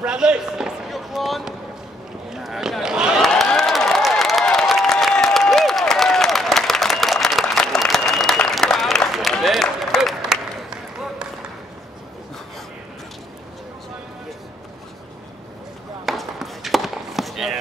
Bradley.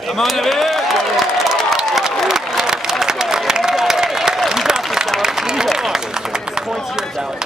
Come on, You got this, Alex. You got this. Points yours, Alex.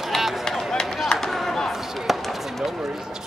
No worries.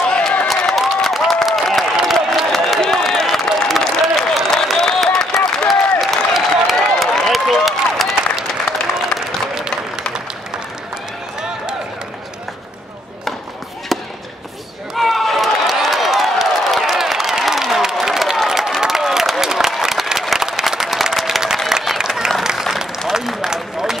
All you, Alex. All you.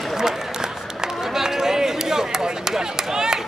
Come on. Here we go. You got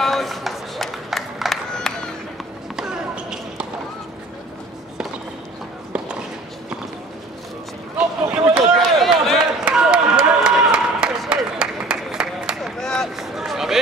Alex.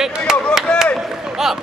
Here we go, Brad. Come on, Brad. Come on, Brad. David! Up!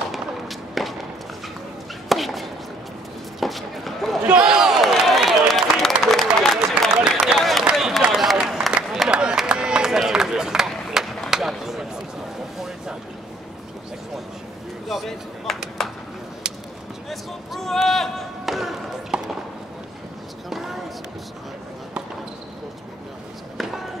It's coming across. It's not, not supposed to be done. It's coming across.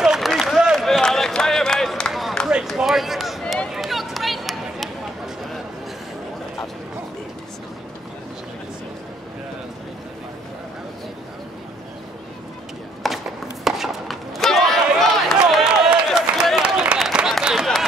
Go, big play. Great, Bart.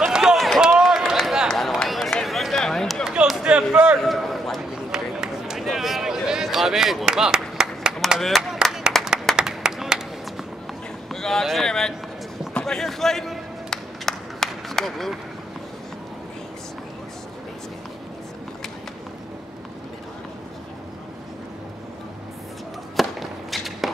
Let's go, Bart. Go, Stanford. David, come up. Come on, David. We go out here, mate. Right here, Clayton. Let's go, Blue.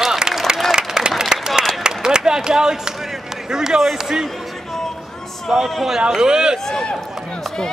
Come on. Time. Right back, Alex. Here we go, AC. Solid point, Alex. Lewis! Let's go.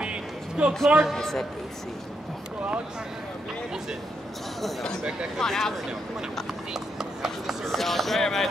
Let's go, Clark. I said AC. Out here, mate.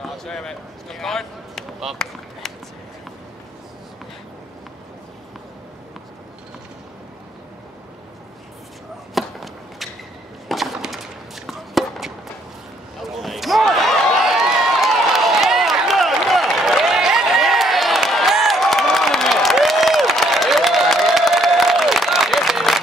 Out here, mate. Let's go, guard. Up.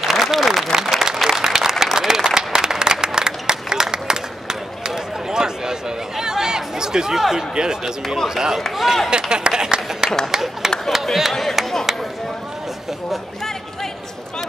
I thought it was in. Just because you couldn't get it doesn't mean it was out.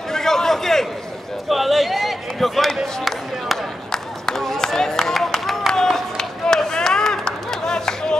Here we go, Brookie. Let's go, Alex. Go, Clayton.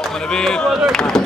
Come on, David. Brother.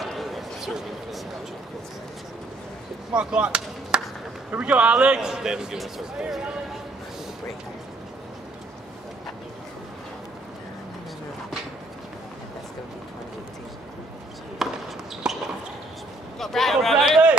on, clock. Here we go, Alex. They haven't given us our report. That's gonna be 2018. Go, Bradley.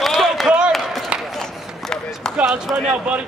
Let's go, Card. Let's go, Alex, right now, buddy.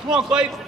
Come on, Clay.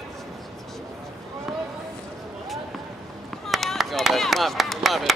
Come on, man. Come on, come on, man.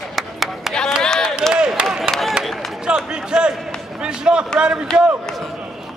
Good job, BK. Finish it off, Brad. Here we go.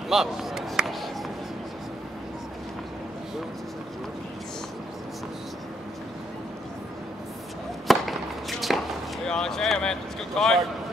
Come on. Hey, Alex. Hey, man. Let's go, Card.